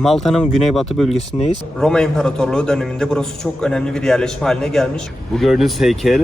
Malta'nın güneybatı bölgesindeyiz. Roma İmparatorluğu döneminde burası çok önemli bir yerleşim haline gelmiş. Bu gördüğünüz heykel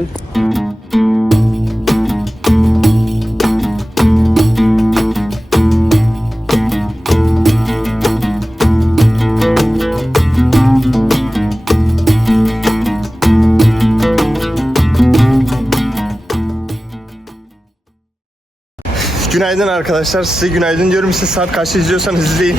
Günaydın arkadaşlar. Size günaydın diyorum. Siz saat kaçta izliyorsanız izleyin.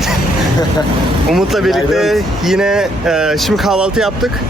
Umut'la birlikte yine e, şimdi kahvaltı yaptık.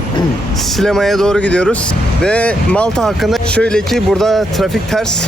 Silema'ya doğru gidiyoruz. Ve Malta hakkında şöyle ki burada trafik ters.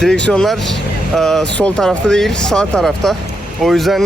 Direksiyonlar e, sol tarafta değil sağ tarafta. O yüzden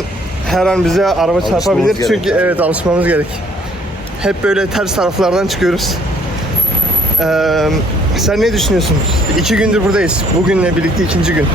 her an bize araba çarpabilir. gerek. Çünkü evet alışmamız gerek. Hep böyle ters taraflardan çıkıyoruz. Ee, sen ne düşünüyorsun? İki gündür buradayız. Bugünle birlikte ikinci gün.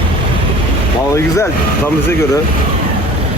Vallahi güzel. Tam bize göre.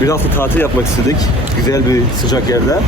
Bir hafta tatil yapmak istedik. Güzel bir sıcak yerde.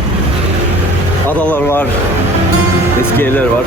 Adalar var. Eski evler var.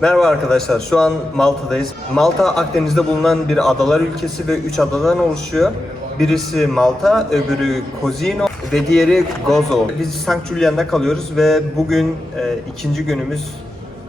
Merhaba arkadaşlar. Şu an Malta'dayız. Malta Akdeniz'de bulunan bir adalar ülkesi ve 3 adadan oluşuyor. Birisi Malta, öbürü Cosino ve diğeri Gozo. Biz St. Julian'da kalıyoruz ve bugün e, ikinci günümüz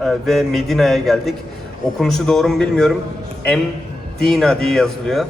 e, ve Medina'ya geldik. Okunuşu doğru mu bilmiyorum. Medina diye yazılıyor.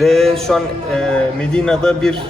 Ve şu an e, Medina'da bir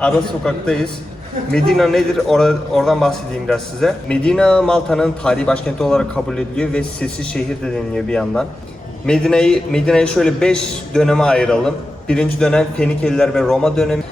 ara sokaktayız. Medina nedir? Ora- oradan bahsedeyim biraz size. Medina Malta'nın tarihi başkenti olarak kabul ediliyor ve sessiz şehir de deniliyor bir yandan. Medine'yi Medine'yi şöyle 5 döneme ayıralım. Birinci dönem Fenikeliler ve Roma dönemi.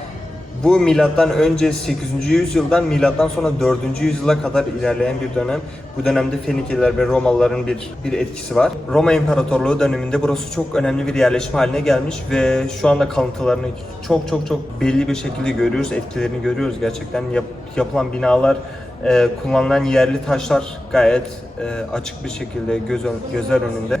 Bu milattan önce 8. yüzyıldan milattan sonra 4. yüzyıla kadar ilerleyen bir dönem. Bu dönemde Fenikeliler ve Romalıların bir bir etkisi var. Roma İmparatorluğu döneminde burası çok önemli bir yerleşim haline gelmiş ve şu anda kalıntılarını çok çok çok belli bir şekilde görüyoruz. Etkilerini görüyoruz gerçekten. Yap- yapılan binalar, e, kullanılan yerli taşlar gayet e, açık bir şekilde göz gözler önünde.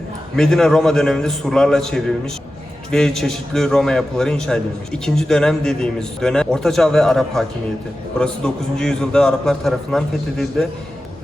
Medine Roma döneminde surlarla çevrilmiş ve çeşitli Roma yapıları inşa edilmiş. İkinci dönem dediğimiz dönem Orta Çağ ve Arap hakimiyeti. Burası 9. yüzyılda Araplar tarafından fethedildi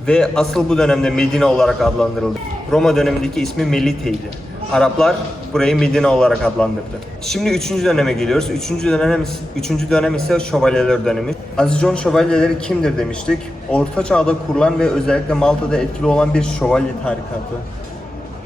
ve asıl bu dönemde Medine olarak adlandırıldı. Roma dönemindeki ismi Melite'ydi. Araplar burayı Medine olarak adlandırdı. Şimdi 3. döneme geliyoruz. 3. dönem, 3. dönem ise Şövalyeler dönemi. Aziz John Şövalyeleri kimdir demiştik. Orta Çağ'da kurulan ve özellikle Malta'da etkili olan bir şövalye tarikatı.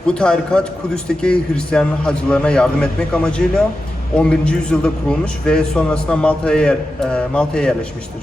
Bu tarikat Kudüs'teki Hristiyan hacılarına yardım etmek amacıyla 11. yüzyılda kurulmuş ve sonrasında Malta'ya e, Malta'ya yerleşmiştir.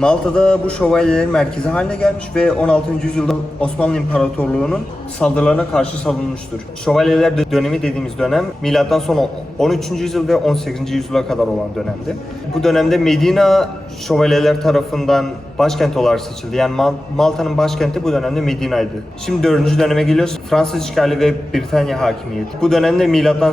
Malta'da bu şövalyelerin merkezi haline gelmiş ve 16. yüzyılda Osmanlı İmparatorluğu'nun saldırılarına karşı savunmuştur. Şövalyeler dö- dönemi dediğimiz dönem milattan sonra 13. yüzyıl ve 18. yüzyıla kadar olan dönemdi. Bu dönemde Medina şövalyeler tarafından başkent olarak seçildi. Yani Mal- Malta'nın başkenti bu dönemde Medina'ydı. Şimdi 4. döneme geliyoruz. Fransız işgali ve Britanya hakimiyeti. Bu dönemde milattan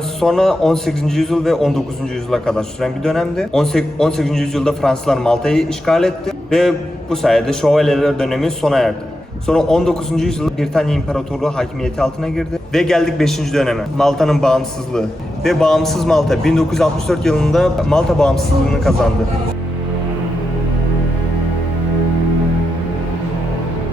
sonra 18. yüzyıl ve 19. yüzyıla kadar süren bir dönemdi. 18. 18. yüzyılda Fransızlar Malta'yı işgal etti ve bu sayede şövalyeler dönemi sona erdi. Sonra 19. yüzyılda Britanya İmparatorluğu hakimiyeti altına girdi ve geldik 5. döneme. Malta'nın bağımsızlığı ve bağımsız Malta 1964 yılında Malta bağımsızlığını kazandı.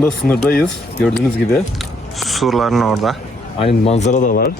Burada sınırdayız gördüğünüz gibi. Surların orada. Aynen manzara da var.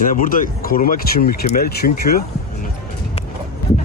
Yine burada korumak için mükemmel çünkü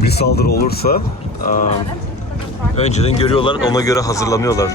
bir saldırı olursa aa, önceden görüyorlar ona göre hazırlanıyorlar.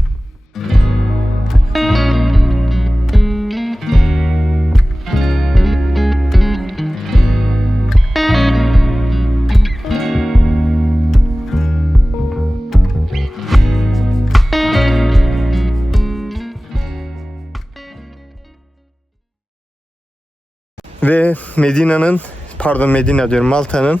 Ve Medina'nın, pardon Medina diyorum Malta'nın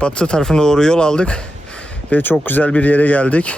batı tarafına doğru yol aldık. Ve çok güzel bir yere geldik.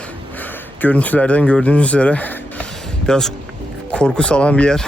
Görüntülerden gördüğünüz üzere biraz korku salan bir yer.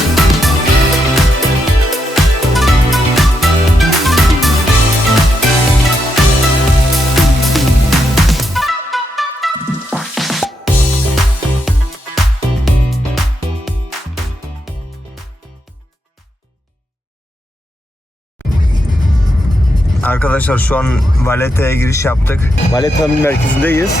Arkadaşlar şu an Valletta'ya giriş yaptık. Valletta'nın merkezindeyiz.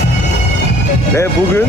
Ve bugün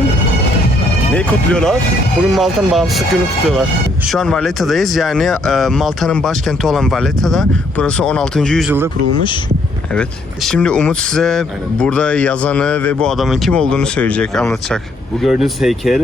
ne kutluyorlar? Bugün Malta'nın bağımsızlık günü kutluyorlar. Şu an Valletta'dayız yani e, Malta'nın başkenti olan Valletta'da. Burası 16. yüzyılda kurulmuş. Evet. Şimdi Umut size burada yazanı ve bu adamın kim olduğunu söyleyecek, anlatacak. Bu gördüğünüz heykel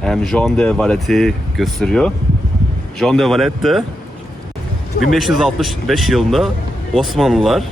hem Jean de Valet'i gösteriyor. Jean de Valet de 1565 yılında Osmanlılar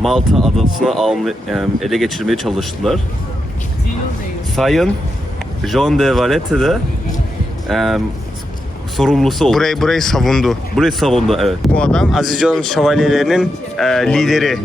Malta adasını alma, ele geçirmeye çalıştılar. Sayın Jean de Valet de em, sorumlusu oldu. Burayı burayı savundu. Burayı savundu evet. Bu adam Aziz John şövalyelerinin e, lideri.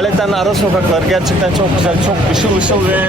Valletta'nın ara sokakları gerçekten çok güzel, çok ışıl ışıl ve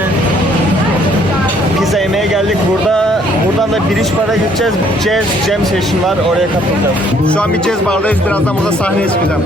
pizza yemeye geldik. Burada buradan da biriş bara gideceğiz. Jazz Jam Session var. Oraya katılacağım. Şu an bir jazz bardayız. Birazdan burada sahneye çıkacağım.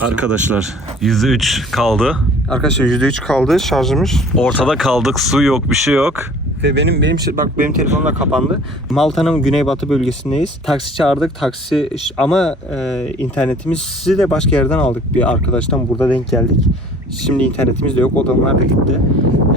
Arkadaşlar %3 kaldı. Arkadaşlar %3 kaldı şarjımız. Ortada kaldık. Su yok, bir şey yok. Ve benim benim bak benim telefonum da kapandı. Malta'nın güneybatı bölgesindeyiz. Taksi çağırdık. Taksi ama e, internetimizi de başka yerden aldık. Bir arkadaştan burada denk geldik. Şimdi internetimiz de yok. Odamlar da gitti.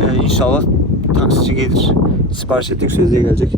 E, inşallah taksici gelir. Sipariş ettik sözde gelecek.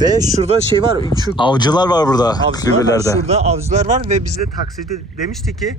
Ve şurada şey var. Şu Avcılar var burada avcılar var. Şurada avcılar var ve bizde taksici demişti ki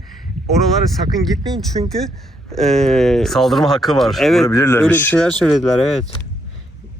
oralara sakın gitmeyin çünkü e, Saldırma hakkı var. evet öyle bir şeyler söylediler evet.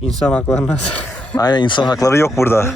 İnsan haklarına Aynen insan hakları yok burada.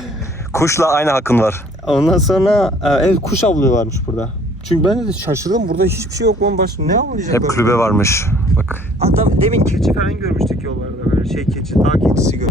Kuşla aynı hakkın var. Ondan sonra e, evet kuş avlıyorlarmış burada. Çünkü ben de şaşırdım burada hiçbir şey yok lan baş ne avlayacaklar? Hep kulübe varmış. Bak. Adam demin keçi falan görmüştük yollarda böyle şey keçi dağ keçisi gör.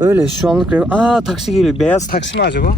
Öyle şu anlık Aa taksi geliyor. Beyaz taksi mi acaba?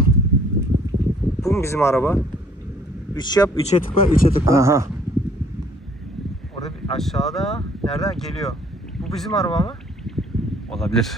Bu mu bizim araba? 3 yap, 3'e tıkla, 3'e tıkla. Aha. Orada bir aşağıda nereden geliyor? Bu bizim araba mı? Olabilir.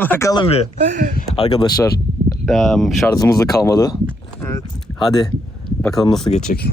Bakalım bir. Arkadaşlar em, şarjımız da kalmadı. Evet. Hadi bakalım nasıl geçecek.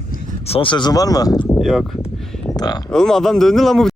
Son sözün var mı? Yok. Tamam. Oğlum adam döndü lan bu.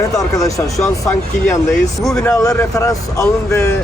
Evet arkadaşlar şu an Sankt Kilian'dayız. Bu binalar referans alın ve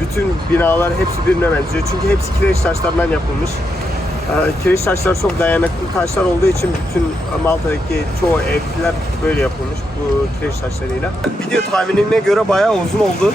bütün binalar hepsi birbirine benziyor. Çünkü hepsi kireç taşlarından yapılmış. Ee, kireç taşlar çok dayanıklı taşlar olduğu için bütün Malta'daki çoğu evler böyle yapılmış bu kireç taşlarıyla. Video tahminime göre bayağı uzun oldu.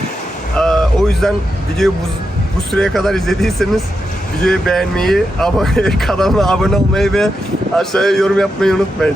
Ee, o yüzden videoyu bu, bu süreye kadar izlediyseniz videoyu beğenmeyi, ama kanalıma abone olmayı ve aşağıya yorum yapmayı unutmayın.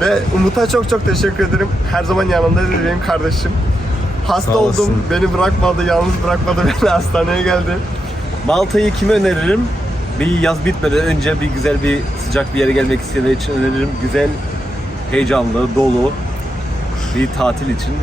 Ve Umut'a çok çok teşekkür ederim. Her zaman yanımdaydı benim kardeşim. Hasta Sağ oldum, beni bırakmadı, yalnız bırakmadı, beni hastaneye geldi. Malta'yı kime öneririm? Bir yaz bitmeden önce bir güzel bir sıcak bir yere gelmek isteyenler için öneririm. Güzel, heyecanlı, dolu bir tatil için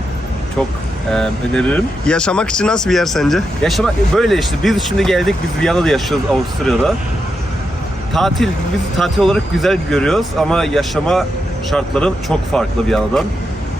çok em, öneririm. Yaşamak için nasıl bir yer sence? Yaşama böyle işte biz şimdi geldik biz Viyana'da yaşıyoruz Avusturya'da. Tatil biz tatil olarak güzel görüyoruz ama yaşama şartları çok farklı Viyana'dan.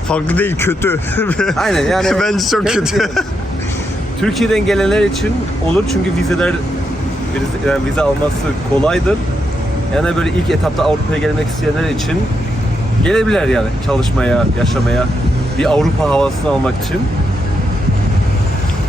Farklı değil, kötü. Aynen yani Bence çok kötü. değil. Türkiye'den gelenler için olur çünkü vizeler vize, yani vize alması kolaydır. Yani böyle ilk etapta Avrupa'ya gelmek isteyenler için gelebilirler yani çalışmaya, yaşamaya, bir Avrupa havasını almak için.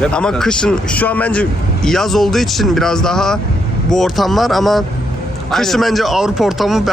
Ve ama kadar. kışın, şu an bence yaz olduğu için biraz daha bu ortam var ama kışın Aynen. bence Avrupa ortamı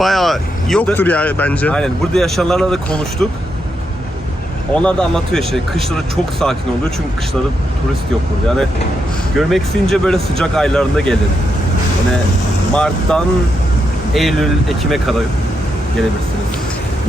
bayağı yoktur ya bence. Aynen burada yaşayanlarla da konuştuk. Onlar da anlatıyor işte kışları çok sakin oluyor çünkü kışları turist yok burada. Yani görmek isteyince böyle sıcak aylarında gelin. Yani Mart'tan Eylül, Ekim'e kadar gelebilirsiniz.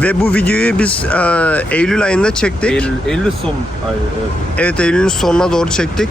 Ve bu videoyu biz e, Eylül ayında çektik. Eylül, Eylül son ay evet. Evet Eylül'ün sonuna doğru çektik.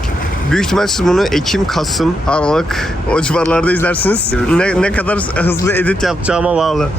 Büyük ihtimal siz bunu Ekim, Kasım, Aralık o civarlarda izlersiniz. Ne, ne kadar hızlı edit yapacağıma bağlı.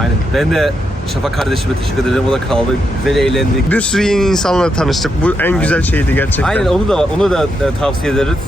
Aynen. Ben de Şafak kardeşime teşekkür ederim. O da kaldı. Güzel eğlendik. Bir sürü yeni insanla tanıştık. Bu en güzel şeydi gerçekten. Aynen onu da onu da e, tavsiye ederiz.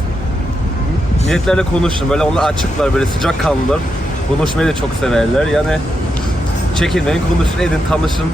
Milletlerle konuşun. Böyle onlar açıklar, böyle sıcak kanlılar. Konuşmayı da çok severler. Yani çekinmeyin, konuşun, edin, tanışın.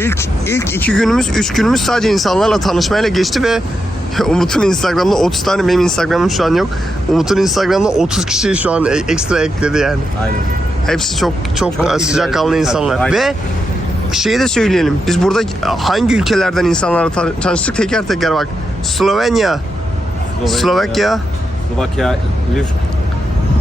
İlk ilk iki günümüz, üç günümüz sadece insanlarla tanışmayla geçti ve Umut'un Instagram'da 30 tane benim Instagram'ım şu an yok. Umut'un Instagram'da 30 kişi şu an e- ekstra ekledi yani. Aynen. Hepsi çok çok, Çok sıcakkanlı insanlar. Aynen. Ve şeyi de söyleyelim. Biz burada hangi ülkelerden insanlarla tan- tanıştık teker teker bak. Slovenya, Slovakya, Slovakya, Lit-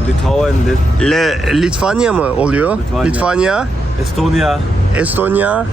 Lithuania, Le, Litvanya mı oluyor? Litvanya. Litvanya, Estonya, Estonya,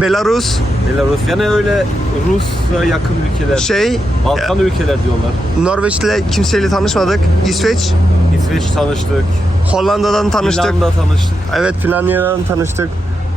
Belarus, Belarus. Yani öyle Rus'a yakın ülkeler. şey, Balkan ülkeler diyorlar. Norveç'le kimseyle tanışmadık. İsveç, İsveç tanıştık. Hollanda'dan tanıştık. Finlandiya tanıştık. Evet, Finlandiya'dan tanıştık.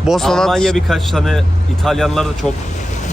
Bosna, Almanya birkaç tane İtalyanlar da çok.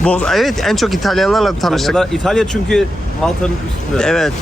Bos evet en çok İtalyanlarla tanıştık. İtalyanlar, İtalya çünkü Malta'nın üstünde. Evet.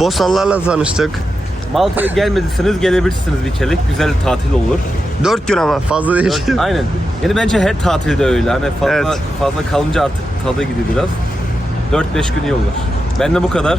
Bosnalılarla tanıştık. Malta'ya gelmediyseniz gelebilirsiniz bir kerelik. Güzel tatil olur. Dört gün ama fazla değil. Aynen. Yani bence her tatilde öyle. Hani fazla Evet. fazla kalınca artık tadı gidiyor biraz. 4-5 gün iyi olur. Benden bu kadar.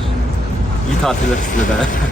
İyi tatiller size de.